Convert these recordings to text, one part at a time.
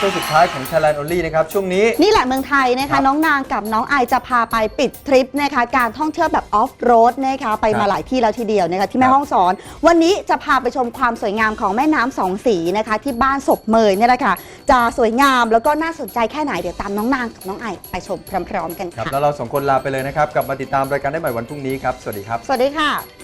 ช่วงสุดท้ายของ Thailand Only นะครับ ช่วงนี้ นี่แหละเมืองไทยนะครัคะ บน้องนางกับน้องไอจะพาไปปิดทริปนะคะ การท่องเที่ยวแบบออฟโรดนะคะไปครัมาบหลายที่แล้วทีเดียวนะคะที่แม่ครับ ห้องสอน วันนี้จะพาไปชมความสวยงามของแม่น้ำสองสีนะคะ ที่บ้านศพเมยเนี่ยแหละค่ะ จะสวยงามแล้วก็น่าสนใจแค่ไหนเดี๋ยวตามน้องนางกับน้องไอไปชมพร้อม ๆ กันครับ ค่ะ แล้วเราสองคนลาไปเลยนะครับ กลับมาติดตามรายการได้ใหม่วันพรุ่งนี้ครับ สวัสดีครับ สวัสดีค่ะ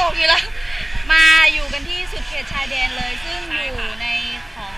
ตกอยู่แล้ว มาอยู่กันที่สุดเขตชายแดนเลย ซึ่งอยู่ในของ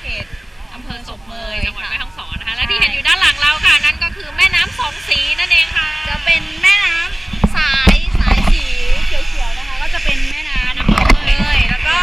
เขตอำเภอศพเมยจังหวัดค่ะ แม่ฮ่องสอนนะคะ และที่เห็นอยู่ด้านหลังเราค่ะ นั่นก็คือแม่น้ำสองสีนั่นเองค่ะ จะเป็นแม่น้ำสายสายสีเขียวๆนะคะ ก็จะเป็นแม่น้ำน้ำเมยแล้วก็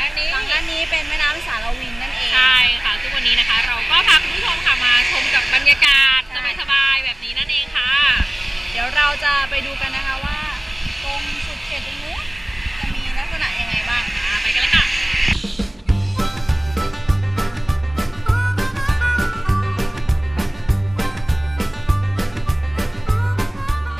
ด้านนี้ ฝั่งด้านนี้เป็นแม่น้ำสารวินนั่นเอง ใช่ค่ะ ซึ่งวันนี้นะคะ เราก็พาคุณผู้ชมค่ะมาชมกับบรรยากาศสบายๆแบบนี้นั่นเองค่ะ เดี๋ยวเราจะไปดูกันนะคะว่าตรงสุดเข ตตรงนู้นจะมีลักษณะยังไงบ้างอ่าไปกันเลยค่ะ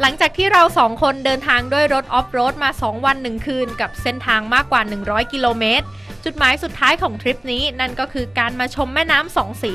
หลังจากที่เราสองคนเดินทางด้วยรถออฟโรดมา 2 วัน 1 คืน กับเส้นทางมากกว่า 100 กิโลเมตร จุดหมายสุดท้ายของทริปนี้นั่นก็คือการมาชมแม่น้ำสองสี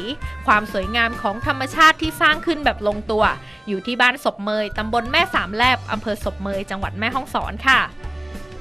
ความสวยงามของธรรมชาติที่สร้างขึ้นแบบลงตัว อยู่ที่บ้านศพเมยตำบลแม่สามแลบอำเภอศพเมยจังหวัดแม่ฮ่องสอนค่ะ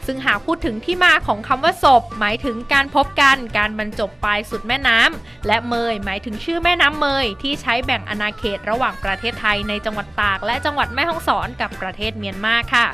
ซึ่งหากพูดถึงที่มาของคำว่าศพ หมายถึงการพบกันการบรรจบปลายสุดแม่น้ำและเมยหมายถึงชื่อแม่น้ำเมยที่ใช้แบ่งอาณาเขตระหว่างประเทศไทยในจังหวัดตาก และจังหวัดแม่ฮ่องสอนกับประเทศเมียนมาค่ะ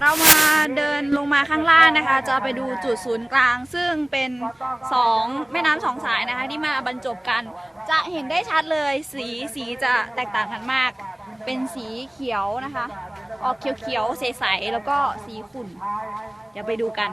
เรามาเดินลงมาข้างล่างนะคะ จะไปดูจุดศูนย์กลาง ซึ่งเป็นสองแม่น้ำสองสายนะคะ ที่มาบรรจบกัน จะเห็นได้ชัดเลยสีสีจะแตกต่างกันมาก เป็นสีเขียวนะคะ ออกเขียวๆ ใสๆ แล้วก็สีขุ่น เดี๋ยวไปดูกัน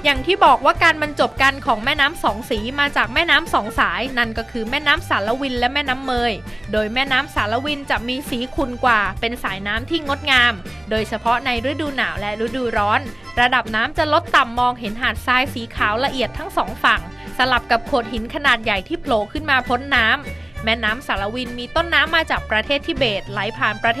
อย่างที่บอกว่าการบรรจบกันของแม่น้ำสองสีมาจากแม่น้ำสองสาย นั่นก็คือแม่น้ำสารวินและแม่น้ำเมย โดยแม่น้ำสารวินจะมีสีขุ่นกว่า เป็นสายน้ำที่งดงาม โดยเฉพาะในฤดูหนาวและฤดูร้อน ระดับน้ำจะลดต่ำมองเห็นหาดทรายสีขาวละเอียดทั้งสองฝั่ง สลับกับโขดหินขนาดใหญ่ที่โผล่ขึ้นมาพ้นน้ำแม่น้ำสารวินมีต้นน้ำมาจากประเทศทิเบต ไหลผ่านประเท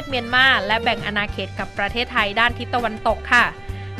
ศเมียนมา และแบ่งอาณาเขตกับประเทศไทยด้านทิศตะวันตกค่ะ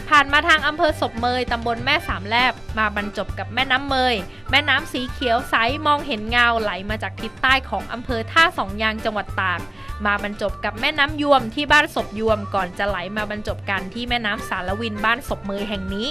ผ่านมาทางอำเภอศพเมยตำบลแม่สามแลบ มาบรรจบกับแม่น้ำเมย แม่น้ำสีเขียวใสมองเห็นเงาไหลมาจากทิศใต้ของอำเภอท่าสองยางจังหวัดตาก มาบรรจบกับแม่น้ำยวมที่บ้านศพยวม ก่อนจะไหลมาบรรจบกันที่แม่น้ำสารวินบ้านศพเมยแห่งนี้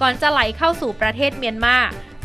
ก่อนจะไหลเข้าสู่ประเทศเมียนมา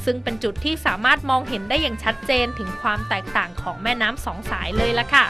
ซึ่งเป็นจุดที่สามารถมองเห็นได้อย่างชัดเจนถึงความแตกต่างของแม่น้ำสองสายเลยล่ะค่ะ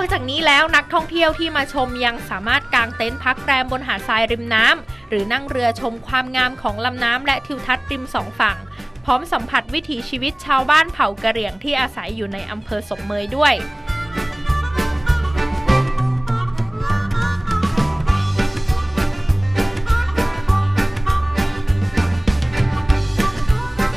อกจากนี้แล้วนักท่องเที่ยวที่มาชมยังสามารถกางเต็นท์พักแรมบนหาดทรายริมน้ำหรือนั่งเรือชมความงามของลำน้ำและทิวทัศน์ริมสองฝั่ง พร้อมสัมผัสวิถีชีวิตชาวบ้านเผ่ากะเหรี่ยงที่อาศัยอยู่ในอำเภอสมเมยด้วย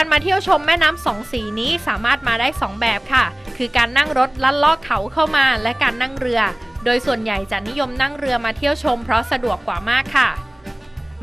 การมาเที่ยวชมแม่น้ำสองสีนี้สามารถมาได้ 2 แบบค่ะ คือการนั่งรถลัดเลาะเขาเข้ามาและการนั่งเรือ โดยส่วนใหญ่จะนิยมนั่งเรือมาเที่ยวชมเพราะสะดวกกว่ามากค่ะ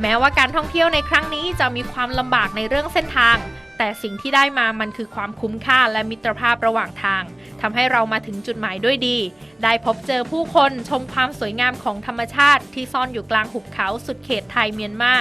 แม้ว่าการท่องเที่ยวในครั้งนี้จะมีความลำบากในเรื่องเส้นทาง แต่สิ่งที่ได้มามันคือความคุ้มค่าและมิตรภาพระหว่างทาง ทำให้เรามาถึงจุดหมายด้วยดี ได้พบเจอผู้คนชมความสวยงามของธรรมชาติที่ซ่อนอยู่กลางหุบเขาสุดเขตไทยเมียนมา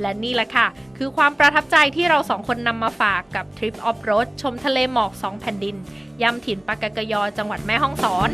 และนี่แหละค่ะ คือความประทับใจที่เราสองคนนำมาฝากกับทริปออฟโรดชมทะเลหมอกสองแผ่นดินย่ำถิ่นปากกยอจังหวัดแม่ฮ่องสอน